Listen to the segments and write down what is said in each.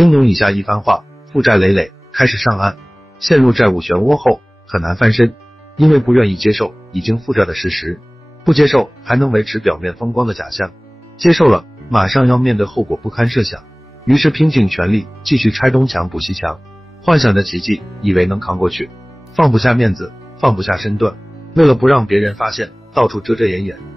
听懂以下一番话，负债累累，开始上岸，陷入债务漩涡后很难翻身，因为不愿意接受已经负债的事实，不接受还能维持表面风光的假象，接受了马上要面对后果不堪设想，于是拼尽全力继续拆东墙补西墙，幻想着奇迹，以为能扛过去，放不下面子，放不下身段，为了不让别人发现，到处遮遮掩掩，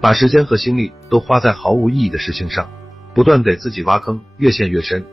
把时间和心力都花在毫无意义的事情上，不断给自己挖坑，越陷越深。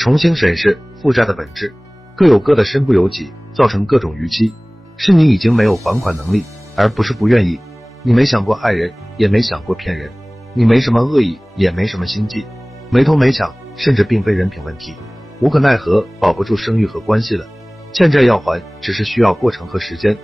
重新审视负债的本质，各有各的身不由己，造成各种逾期。是你已经没有还款能力，而不是不愿意。你没想过害人，也没想过骗人，你没什么恶意，也没什么心计，没偷没抢，甚至并非人品问题。无可奈何，保不住声誉和关系了。欠债要还，只是需要过程和时间。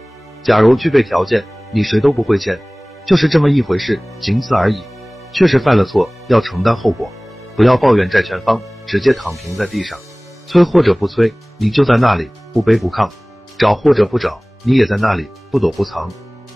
假如具备条件，你谁都不会欠，就是这么一回事，仅此而已。确实犯了错，要承担后果。不要抱怨债权方。直接躺平在地上，催或者不催，你就在那里不卑不亢；找或者不找，你也在那里不躲不藏；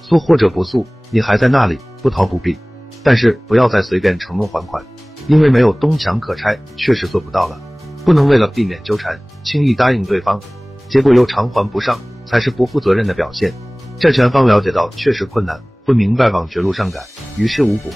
诉或者不诉，你还在那里不逃不避。但是不要再随便承诺还款，因为没有东墙可拆，确实做不到了。不能为了避免纠缠，轻易答应对方，结果又偿还不上，才是不负责任的表现。债权方了解到确实困难，会明白往绝路上赶，于事无补，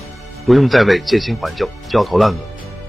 不用再为借新还旧焦头烂额，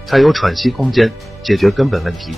才有喘息空间。解决根本问题，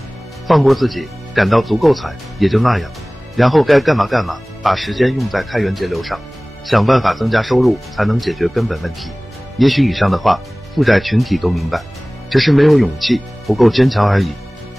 放过自己，感到足够惨，也就那样。然后该干嘛干嘛，把时间用在开源节流上，想办法增加收入，才能解决根本问题。也许以上的话，负债群体都明白，只是没有勇气，不够坚强而已。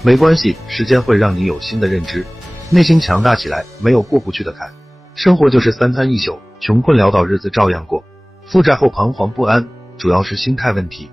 没关系，时间会让你有新的认知，内心强大起来，没有过不去的坎。生活就是三餐一宿，穷困潦倒日子照样过。负债后彷徨不安，主要是心态问题。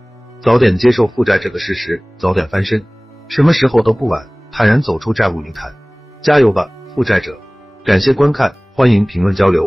早点接受负债这个事实，早点翻身。什么时候都不晚，坦然走出债务泥潭，加油吧，负债者！感谢观看，欢迎评论交流。